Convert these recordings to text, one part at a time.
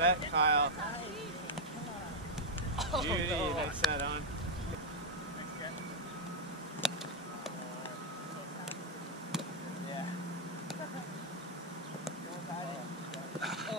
set, Kyle. Beauty, nice set on.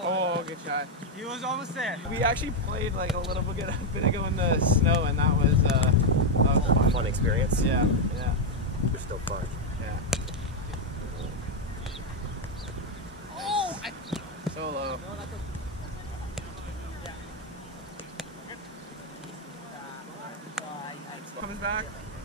Oh, good shot. He was almost there. We actually played like a little bit, a bit ago in the snow, and that was uh, that was fun. Fun experience. Yeah, yeah, They're still fun. yeah. So low. Comes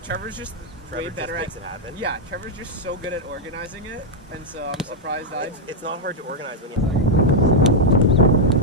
Trevor's just Trevor way better at. it happen. Yeah, Trevor's just so good at organizing it, and so I'm surprised that It's, it's not hard to organize when you.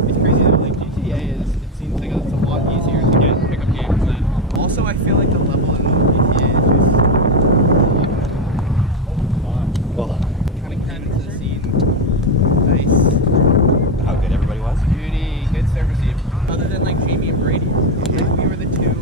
It's crazy though. Like GTA is, it seems like it's a lot easier to get pickup games than. Also, I feel like the level in GTA is Well, just kind of keen to the scene. Nice. how good everybody was. Beauty, good service team. Other than like Jamie and Brady, like we were the two,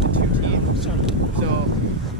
the two teams. So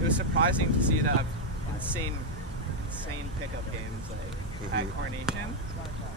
it was surprising to see that insane, insane pickup games like at Mhm. Coronation.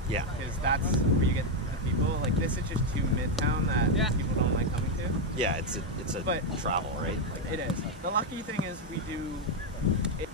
Yeah. because that's where you get the people. Like this is just too midtown that people don't like coming to. Yeah, it's a, it's a But- travel, right? Like, It is. The lucky thing is we do. It,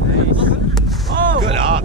nice. Oh, good up.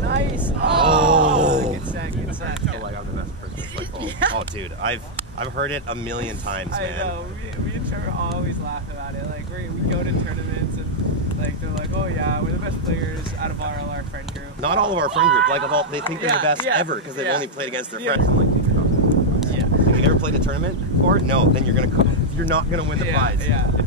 Nice. Oh, Oh. good set. Good set. I feel like I'm the best person to play golf. Oh, dude, I've I've heard it a million times, I man. know. We, me and Trevor always laugh about it. Like we we go to tournaments and like they're like, oh yeah, we're the best players out of our our friend group. Not all of our friend group, like of all, they think they're Yeah, the best yeah, ever because they've yeah. only played against their Yeah. friends. I'm like, dude, you're not. Yeah. Have you ever played a tournament before? No, then you're gonna co- you're not gonna win the yeah, prize. Yeah. It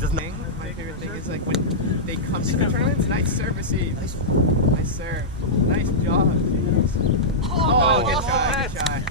doesn't. Thing, my favorite thing is like when they come to the tournaments, nice service Eve. Nice, nice serve. Nice job. Oh, oh good oh, shot, good shot. Good try,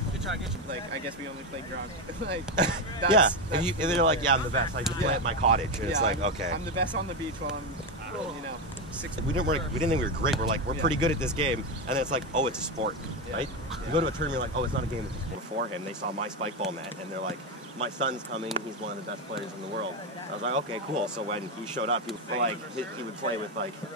Like I guess we only play drunk. like yeah, that's, if that's you they're like, yeah, I'm the best. I just play Yeah. at my cottage, and it's like, I'm- okay. I'm the best on the beach while I'm, you know, six. we didn't work, we didn't think we were great. We're like we're Yeah. pretty good at this game, and then it's like oh it's a sport, Yeah. right? Yeah. You go to a tournament you're like oh it's not a game. It's a sport. Before him, they saw my spike ball net, and they're like my son's coming. He's one of the best players in the world. I was like okay cool. So when he showed up, he would like he, he would play with like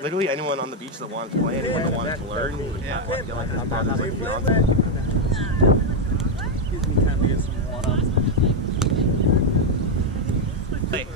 literally anyone on the beach that wanted to play, anyone that wanted to learn. He would Yeah. have, get like his brothers. Like,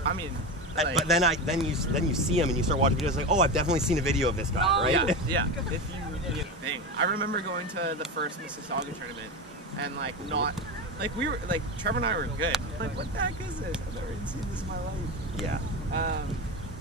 I mean, like, but then I then you then you see him and you start watching videos like oh I've definitely seen a video of this guy right. Oh, Yeah, yeah. If you, you thing. I remember going to the first Mississauga tournament and like not like we were like Trevor and I were good. Like what the heck is this? I've never even seen this in my life. yeah. Um,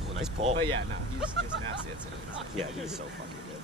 Well, nice pull. but yeah, no, he's just nasty at. Yeah, he's so fucking good.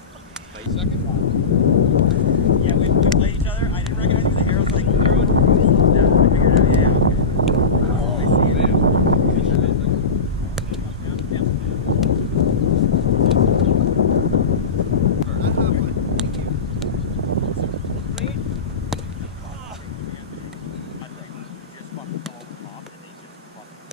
But second. Played each other. I didn't recognize you. The hair was like, everyone. Yeah, I figured out. Yeah, okay.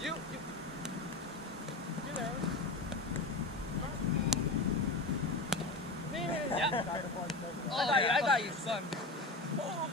You, you. Yeah. Oh, I got you. Oh,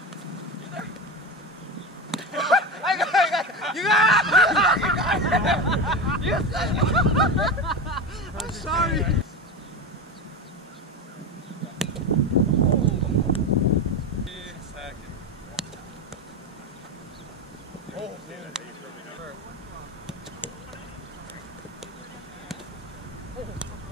I got you, son. I got, I got, you got, you got, I'm sorry.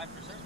5%.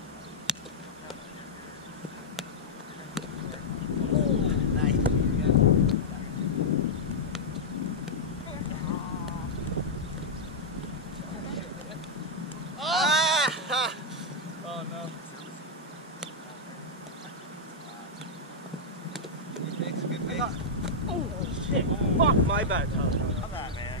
shit. Fuck my bad. Come on, man.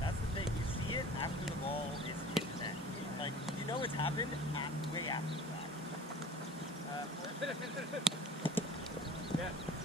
That's the thing. You see it after the ball. Like, you know happened at, way after that. Uh, yeah.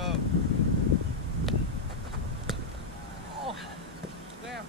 Go. Oh, damn.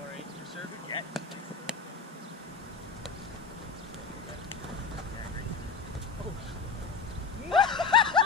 Alright, your server yet?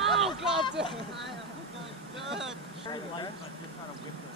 Oh, God damn. Very light, but just kind of whip it.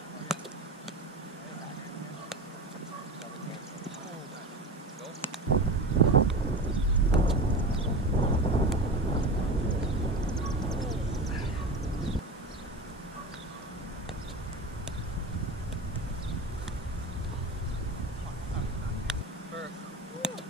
Perfect.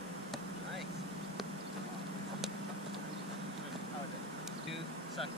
Nice. Dude, suck.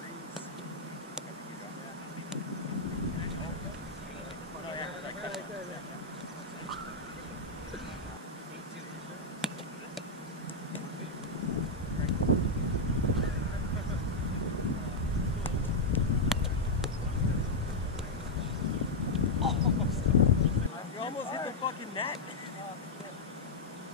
You almost hit the fucking net.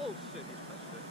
Oh shit, he touched it.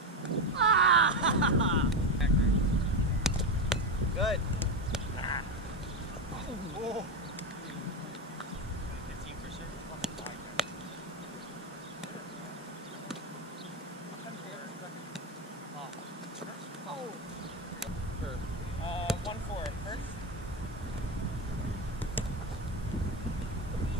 Good. Oh. 15 for server. Uh, one four. First.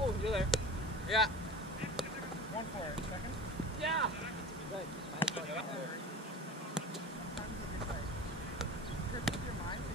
Oh, you're there. Yeah. One four. Second. Yeah.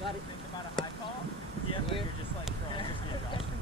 Got it. Think about a high call. Yeah, but you're just like throwing just the adjustment.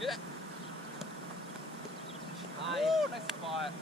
Yeah. Nice. nice spot.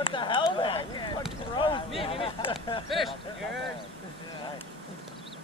What the hell, man? Me, me, me. Finish. Good.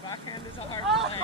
Backhand is a hard play.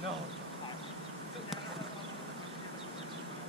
No.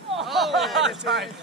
Oh, yeah, that's right.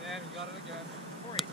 Damn, you got it again. Corey.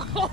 Uh, good?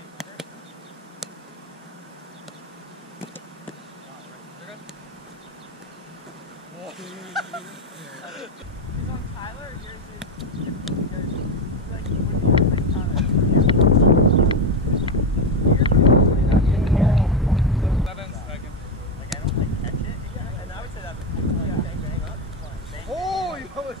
Oh, you almost.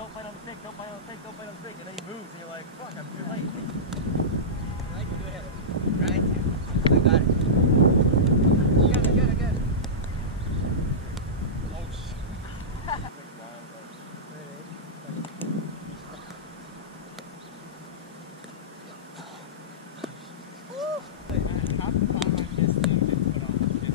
don't fight on the stick, don't fight on the stick, don't fight on the stick, and then he moves, and you're like, fuck, I'm too late.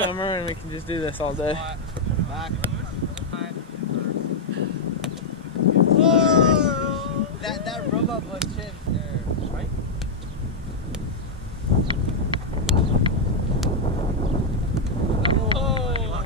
Summer and we can just do this all day. Back. That that robot was shit there, right? Oh.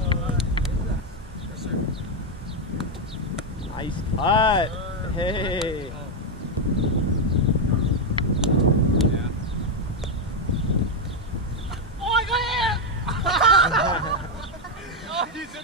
Nice putt. Hey.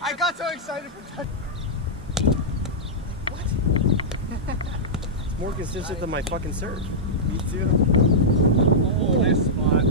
I got so excited for touch. It's more consistent than my fucking serve. Me too. Oh, nice spot.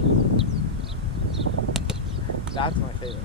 That's my favorite.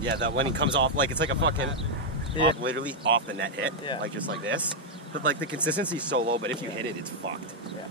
Yeah, that when he comes off, like it's like a fucking, Yeah. off, literally off the net hit, Yeah. like just like this. But like the consistency's so low, but if you hit it, it's fucked. Yeah.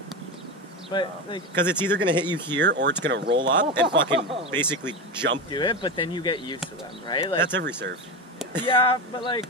But um, like Because it's either gonna hit you here or it's gonna roll up and fucking basically jump. do it, but then you get used to them, right? Like That's every serve. yeah, but like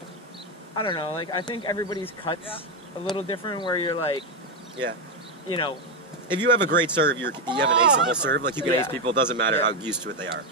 I don't know. Like I think everybody's cuts a little different. Where you're like, Yeah. you know, If you have a great serve, you're, you have an aceable serve. Like you can Yeah. ace people, it doesn't matter Yeah. how used to it they are.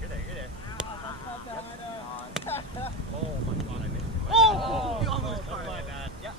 You're there, you're there. Oh my god, I missed it. Oh, you almost caught my bad. Yeah.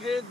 Good.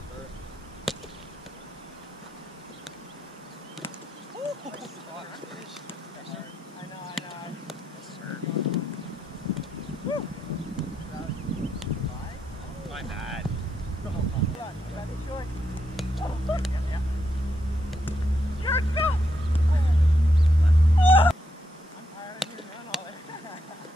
My bad.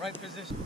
Right position.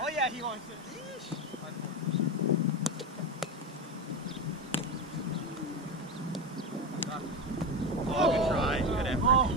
Oh he wants it. Oh, good try. Good effort.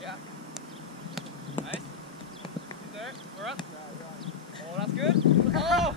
Yeah. Nice. He's there. We're up. Oh, that's good. Oh!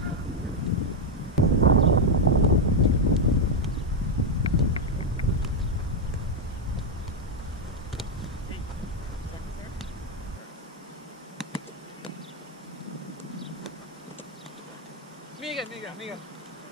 Me again, me again.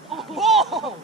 Oh!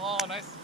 Oh, nice.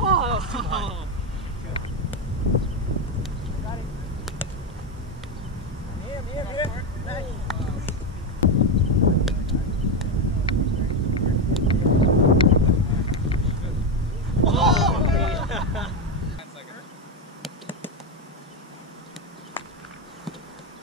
Oh!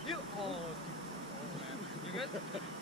You. Oh. Oh, man. You good?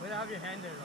Way to have your hand there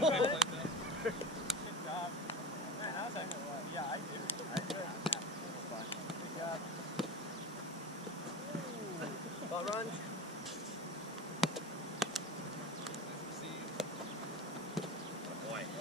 Boy,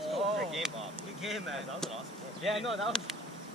oh. Game, Bob. Good game, man. That was an awesome game. Yeah, no, that was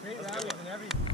great rallies and everything.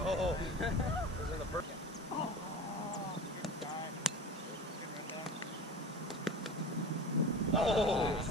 Oh, was in the first. Oh. Oh.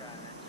Right.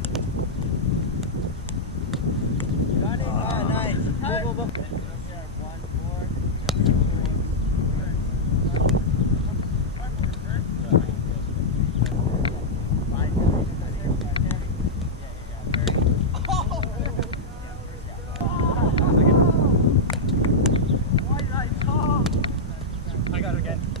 again.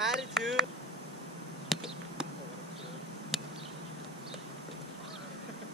Dude.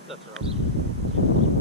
That's wrong.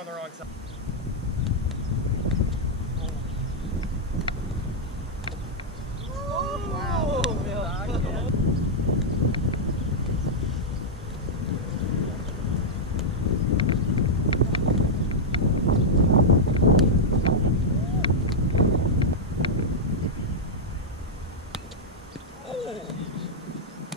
On the wrong side.